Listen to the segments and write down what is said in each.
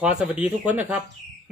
ขอสวัสดีทุกคนนะครับ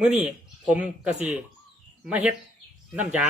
มื้อนี้ผมกสิมาเฮ็ดน้ำยา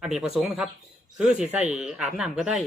อเนกประสงค์นะครับ คือสิใส่อาบน้ำก็ได้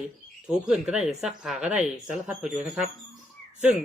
ถูพื้นก็ได้ซักผ้าก็ได้สารพัดประโยชน์นะครับ ซึ่ง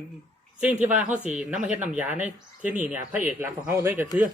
สิ่งที่ว่าเขาสีน้ำมาเฮ็ดน้ำยาในที่นี่เนี่ยพระเอกหลักของเขาเลยก็คือ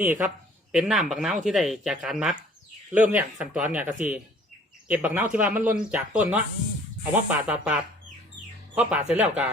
นี่ครับเป็นน้ำบักน้าวที่ได้จากการมัก เริ่มแรกขั้นตอนเนี่ยกสิเก็บบักน้าวที่ว่ามันล่นจากต้นเนาะเอามาปาดปาดปาดพอปาดเสร็จแล้วก็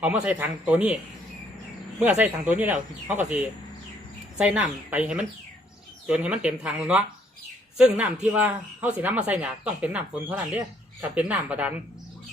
เอามาใส่ถังตัวนี้ เมื่อใส่ถังตัวนี้แล้วเขาก็สิใส่น้ำไปให้มัน จนให้มันเต็มถังแล้วเนาะซึ่งน้ำที่ว่าเขาสิน้ำมาใส่เนี่ยต้องเป็นน้ำฝนเท่านั้นเด้อถ้าเป็นน้ำบาดาล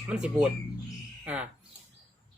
มันสิบูดอ่า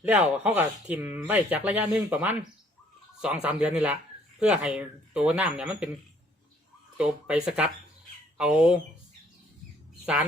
แล้วเขาก็ทิมไว้จากระยะหนึ่งประมาณสองสามเดือนนี่แหละเพื่อให้ตัวน้ำเนี่ยมันเป็นตัวไปสกัด เอาสาร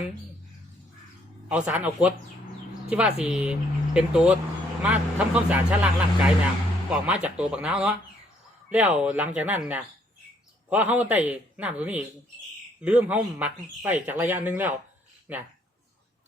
เอาสารเอากรดที่ว่าสิเป็นตัวมาทำความสะอาดชั้นล่างร่างกายเนี่ย ออกมาจากตัวบักน้าวเนาะแล้วหลังจากนั้นเนี่ยพอเขาได้น้ำตัวนี้ลืมเขาหมักไว้จากระยะหนึ่งแล้ว เนี่ย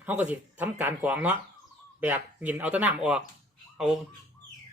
เขาก็สิทำการกรองเนาะแบบยินเอาต้น้ำออก เอา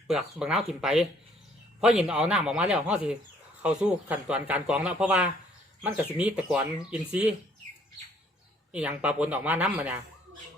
เปลือกบักน้าถิ่มไปพอยินเอาน้ำออกมาแล้วเขาสิเข้าสู่ขั้นตอนการกรองเนาะเพราะว่ามันก็สิมีตะกอนอินทรีย์อหย่างปะปนออกมาน้ำมันเนี่ย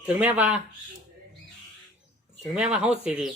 ถึงแม้ว่า ถึงแม้ว่าเขาสิดี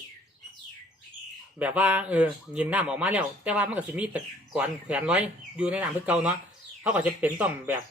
แบบว่าเออยินน้ำออกมาแล้ว แต่ว่ามันก็สิมีตะกอนแขวนไว้อยู่ในน้ำเพื่อเก่าเนาะเขาก็จะเป็นต้องแบบ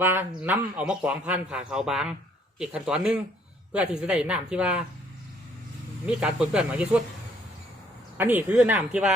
ว่าน้ำเอามากรองผ่านผ่าเขาบาง อีกขั้นตอนหนึงเพื่อที่จะได้น้ำที่ว่า มีการปนเปื้อนน้อยที่สุด อันนี้คือน้ำที่ว่า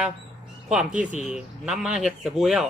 พร้อมที่สีน้ำมาเฮ็ดสบู่แล้ว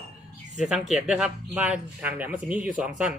จะสังเกตด้วยครับว่าทางเนี่ยมันจะมีอยู่สองสั้น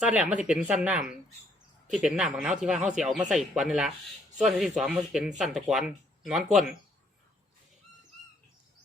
สั้นแรกมันจะเป็นสั้นน้ำที่เป็นน้ำบางน้ำที่ว่าเขาเสียเอามาใส่กวนนี่แหละส่วนที่สองมันจะเป็นสั้นตะกวนนอนก้น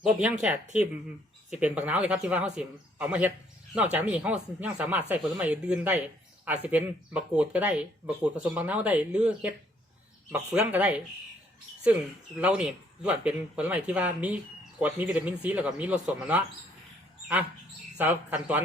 บ่เพียงแค่ที่สิเป็นบางน้ำเลยครับที่ว่าเขาสิเอามาเฮ็ด นอกจากนี้เขายังสามารถใส่ผลไม้อื่นได้ อาจจะเป็นบักกูดก็ได้บักกูดผสมบางน้ำได้หรือเฮ็ดบักเฟืองก็ได้ ซึ่งเรานี่ล้วนเป็นผลไม้ที่ว่ามีกรดมีวิตามินซีแล้วก็มีรสสมอะเนาะอะสาวขั้นตอน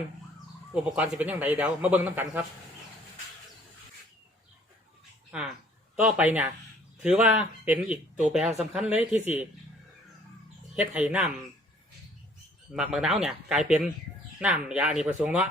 อุปกรณ์จะเป็นยังไงเดี๋ยวมาเบิ่งน้ำกันครับอ่าต่อไปเนี่ยถือว่าเป็นอีกตัวแปรสำคัญเลยที่สี่ เฮ็ดให้น้ำหมักมะนาวเนี่ย กลายเป็นน้ำยาอเนกประสงค์เนาะ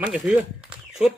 มันก็คือชุด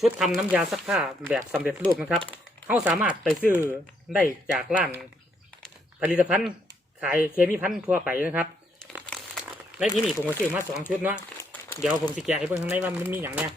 ชุดทำน้ำยาซักผ้าแบบสำเร็จรูปนะครับเขาสามารถไปซื้อได้จากร้านผลิตภัณฑ์ขายเคมีภัณฑ์ทั่วไปนะครับในที่นี่ผมก็ซื้อมาสองชุดเนาะเดี๋ยวผมสิแกะให้เพื่อนข้างในว่ามันมีอย่างเนี้ย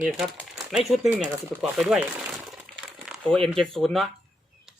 นี่ครับ ในชุดนึงเนี่ยก็สิประกอบไปด้วย ตัว M70 เนาะ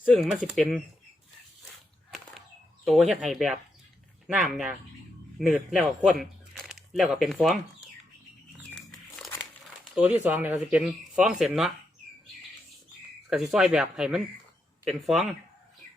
ซึ่งมันสิเป็น ตัวเฮ็ดให้แบบน้ำเนี่ยหนืดแล้วก็ข้นแล้วก็เป็นฟอง ตัวที่สองเนี่ยก็จะเป็นฟองเส้นเนาะก็สิซอยแบบให้มันเป็นฟอง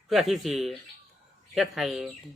เพื่อที่สี่เฮ็ดให้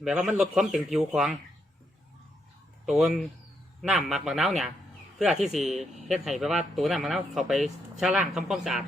แบบว่ามันลดความตึงผิวของตัวน้ำหมักมะนาวเนี่ย พื่อที่สีเฮ็ดให้แบบว่าตัวน้ำมะนาวเข้าไปชะล่างทำความสะอาด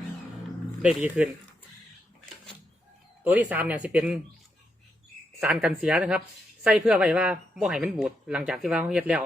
ได้ดีขึ้น ตัวที่สามเนี่ยสิเป็นสารกันเสียนะครับ ใส่เพื่อไว้ว่าบ่ให้มันบูดหลังจากที่ว่าเราเฮ็ดแล้ว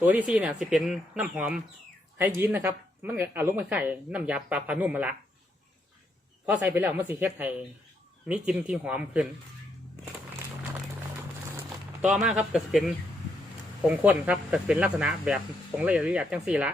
ตัวที่สี่เนี่ยสิเป็นน้ำหอมไฮยีนนะครับ มันอารมณ์คล้ายๆน้ำยาปลาพานุ่มมาละพอใส่ไปแล้วมันสิเฮ็ดให้มีกลิ่นที่หอมขึ้น ต่อมาครับก็จะเป็น ผงข้นครับก็จะเป็นลักษณะแบบผงละเอียดจังสี่ละ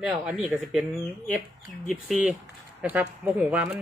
แล้วอันนี้ก็จะเป็น F ยิบซีนะครับโมโหว่ามัน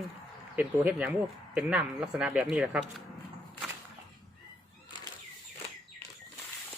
เป็นตัวเฮ็ดอย่างโมเป็นน้ำลักษณะแบบนี้แหละครับ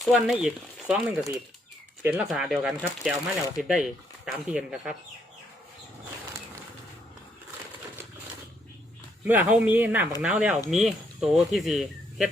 ส่วนในอีกซองหนึ่งก็สิเป็นลักษณะเดียวกันครับแกวมาแล้วสิบได้ตามที่เห็นนะครับ เมื่อเขามีน้ำบักน้าวแล้วมีตัวที่สี่เฮ็ด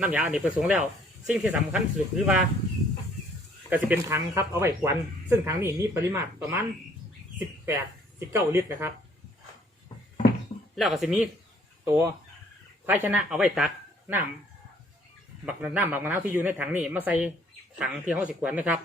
น้ำยาอเนกประสงค์แล้ว สิ่งที่สำคัญที่สุดคือว่าก็จะเป็นถังครับเอาไว้กวนซึ่งถังนี้มีปริมาตรประมาณสิบแปดสิบเก้าลิตรนะครับ แล้วก็จะมีตัวภาชนะเอาไว้ตักน้ำบักน้ำบักมะนาวที่อยู่ในถังนี่มาใส่ถังที่เขาสิกวนนะครับ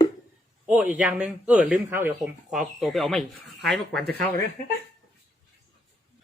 โอ้อีกอย่างหนึ่งเออลืมเขาเดี๋ยวผมขอตัวไปเอาไม่พายมากวนจะเข้าเลย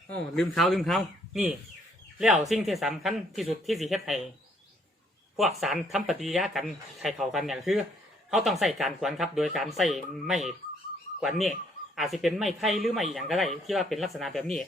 โอ้ลืมเขาลืมเขานี่ แล้วสิ่งที่สำคัญที่สุดที่สิเฮ็ดให้ พวกสารทำปฏิกิริยากันไข่เข้ากันอย่างคือเขาต้องใส่การกวนครับ โดยการใส่ไม้กวนนี่อาจจะเป็นไม้ไผ่หรือไม้อหย่างก็ได้ที่ว่าเป็นลักษณะแบบนี้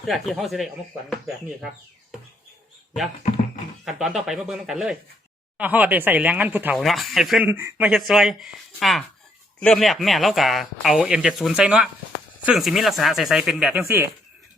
เพื่อที่เขาจะได้เอามากวนแบบนี้ครับเดี๋ยวขั้นตอนต่อไปมาเบิ่งนำกันเลยเขาได้ใส่แรงงานผู้เฒ่าเนาะให้เพื่อนมาเฮ็ดซอย อ่า เริ่มแรกแม่เราก็เอา M70 ใส่เนาะซึ่งสิมีลักษณะใสๆเป็นแบบจังซี่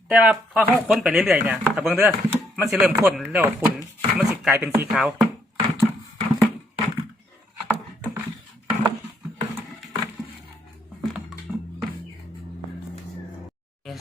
แต่ว่าพอเขาค้นไปเรื่อยๆเนี่ยถ้าเบิ่งเด้อมันสิเริ่มข้นแล้วขุ่นมันสิกลายเป็นสีขาว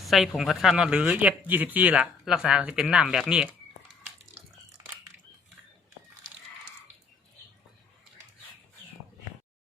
ใส่ผงคัดค้านเนาะหรือ F24 ล่ะลักษณะก็สิเป็นน้ำแบบนี้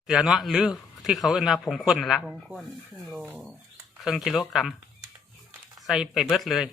เกลือเนาะหรือที่เขาเรียกว่าผงข้นนั่นละผงข้นครึ่งโลครึ่งกิโลกรัมใส่ไปเบิดเลย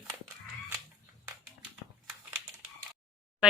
ใส่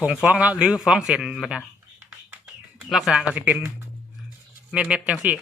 ผงฟองเนาะหรือฟองเส้นแบบเนี้ยลักษณะก็สิเป็นเม็ดเม็ดๆจังสิ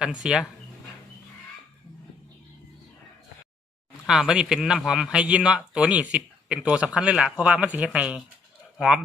กันเสีย อ่ามันนี่เป็นน้ำหอมให้ยินเนาะตัวนี้สิเป็นตัวสำคัญเลยล่ะเพราะว่ามันสิเฮ็ดให้หอม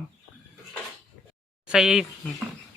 ใส่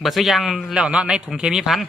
เบิดสุยางแล้วเนาะในถุงเคมีพัน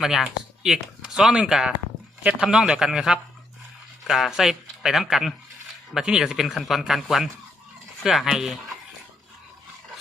มันเนี่ยอีกซองหนึ่งกับเฮ็ดทำนองเดียวกันนะครับกับใส่ไปน้ำกันบัดที่นี่ก็จะเป็นขั้นตอนการกวนเพื่อให้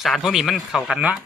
สารพวกนี้มันเข้ากันเนาะ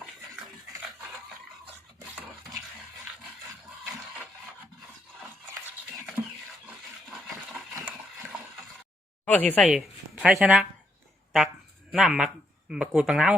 เอาสิใส่ภาชนะ ตักน้ำหมักมะกรูดปังนาว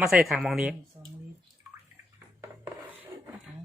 มาใส่ถังมองนี้สองลิตร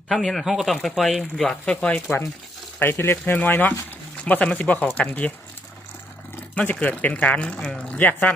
ทั้งนี้เราก็ต้องค่อยๆหยอดค่อยๆกวนไปทีเล็กทีน้อยเนาะบ่สันมันสิบ่เข้ากันดี มันจะเกิดเป็นการแยกสั้น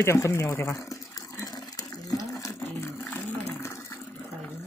คือจังคนเหนียวใช่ปะเป็นน้ำที่กินนี่มันใส่แล้ว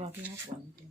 มันที่เขาขวนจริง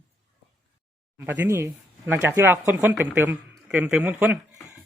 ปัจจุบันนี้หลังจากที่ว่าคนๆเติมเติมเติมเติมมุนคน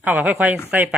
เขาก็ค่อยๆใส่ไป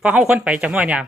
พอเขาคนไปจังน้อยเนี่ย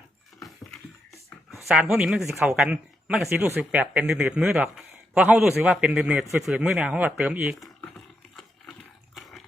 สารพวกนี้มันก็สิเข้ากัน มันก็สิรู้สึกแบบเป็นหนืดมือดอกพอเขารู้สึกว่าเป็นหนืดๆฝืดๆมือเนี่ยเขาก็เติมอีก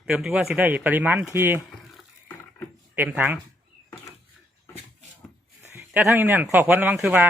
เติมที่ว่าสิได้ปริมาณที่เต็มถัง แต่ทั้งนี้เนี่ยข้อควรระวังคือว่า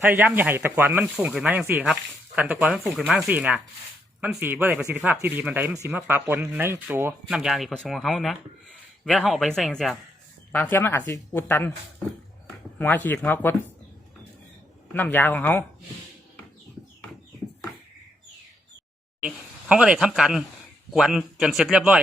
พยายามอย่าให้ตะกอนมันฟุ้งขึ้นมาอย่างสี่ครับคันตะกอนมันฟุ้งขึ้นมาอย่างสี่เนี่ยมันสีบ่ได้ประสิทธิภาพที่ดีมันได้มันสีมาปะปนในตัวน้ำยาอีกผสมของเขานะเวลาเขาเอาไปใส่จังซี่ยบางเทีมันอาจสิอุดตันหัวขีดหัวกดน้ำยาของเขาเขาก็เลยทำการกวนจนเสร็จเรียบร้อย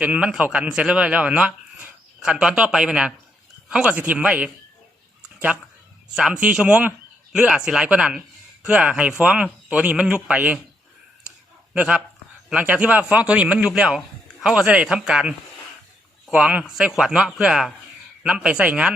จนมันเข้ากันเสร็จเรียบร้อยแล้วเนาะขั้นตอนต่อไปมันเนี่ยเขาก็สิถิมไว้ จักสามสี่ชั่วโมง หรืออาจสิหลายกว่านั้น เพื่อให้ฟองตัวนี้มันยุบไปนะครับ หลังจากที่ว่าฟองตัวนี้มันยุบแล้วเขาก็จะได้ทำการกรองใส่ขวดเนาะเพื่อนำไปใส่งาน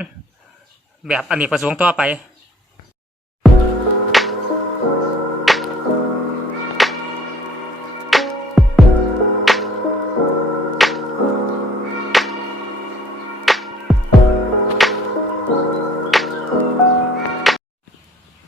แบบอเนกประสงค์ต่อไป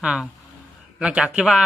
อ้าหลังจากที่ว่า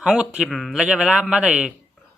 เขาถิ่มระยะเวลามาได้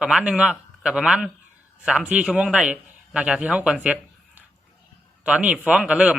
ประมาณหนึงเนาะกับประมาณสามสี่ชั่วโมงได้ หลังจากที่เขากวนเสร็จ ตอนนี้ฟองก็เริ่ม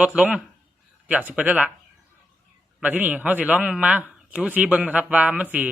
ลดลงเกือบสิบเปอร์เซ็นต์ละมาที่นี่เขาสิลองมาคิวสีเบิ้งนะครับ ว่ามันสี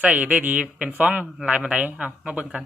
ใส่ได้ดีเป็นฟองลายมันไดเอามาเบิ้งกัน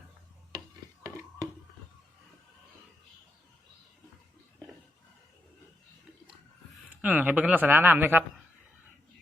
อืมให้เบิ้งลักษณะน้ำด้วยครับ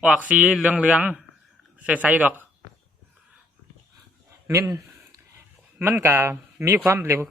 ออกสีเหลืองๆใสๆดอก มินมันก็มีความเหลว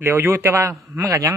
เหลวอยู่แต่ว่ามันก็ยัง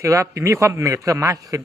ถือว่ามีความหนืดเพิ่มมากขึ้น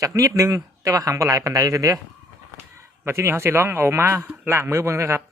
จากนิดนึง แต่ว่าหางปลายปันใดเสียเด้อบัดที่นี่เขาสิลองเอามาล้างมือเบิ่งนะครับ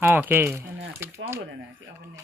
โอเคนั่นน่ะเป็นฟองหลุดน่ะนะที่เอาไปใน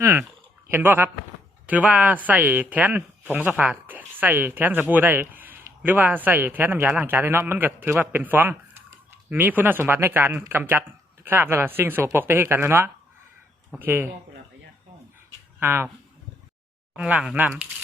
อืม เห็นบ่ครับ ถือว่าใส่แทนผงสะพาดใส่แทนสบู่ได้ หรือว่าใส่แทนน้ำยาล้างจานได้เนาะมันก็ถือว่าเป็นฟอง มีคุณสมบัติในการกำจัดคราบแล้วก็สิ่งโสโปรกได้ให้กันแล้วเนาะโอเคองอ้าวต้องล้างน้ำ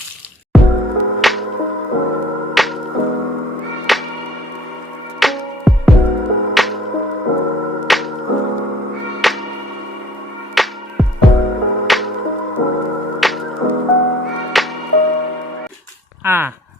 อ่า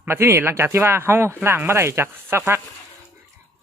มาที่นี่หลังจากที่ว่าเขาล้างมาได้จากสักพัก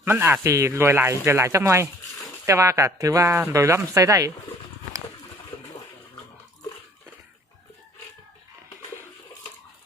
มันอาจสีรวยไหลรวยไหลจักหน่อย แต่ว่าก็ถือว่าโดยรวมใช้ได้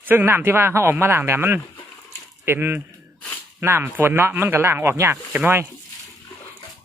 ซึ่งน้ำที่ว่าเขาออกมาล้างเนี่ยมันเป็นน้ำฝนเนาะมันก็ล้างออกยากจักหน่อย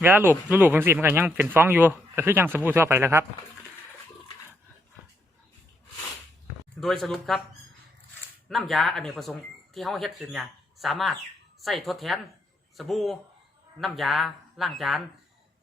เวลาหลูบหลูบบางสีมันก็ยังเป็นฟองอยู่ก็คือยังสบู่ทั่วไปแล้วครับ โดยสรุปครับ น้ำยาอเนกประสงค์ที่เขาเฮ็ดขึ้นเนี่ยสามารถใส่ทดแทนสบู่น้ำยาล้างจาน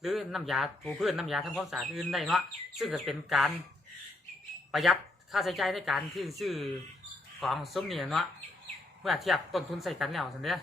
หรือน้ำยาถูพื้นน้ำยาทำความสะอาดอื่นได้เนาะซึ่งก็เป็นการประหยัดค่าใช้จ่ายในการที่ซื้อของสมเนี่ยเนาะเมื่อเทียบต้นทุนใส่กันแล้วสันเดีย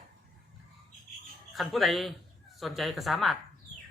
คันผู้ใดสนใจก็สามารถ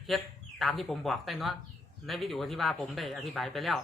เฮ็ดตามที่ผมบอกได้เนาะในวิดีโอที่ว่าผมได้อธิบายไปแล้ว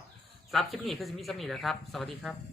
สำหรับคลิปนี้คือสิมีสำนีแล้วครับ สวัสดีครับ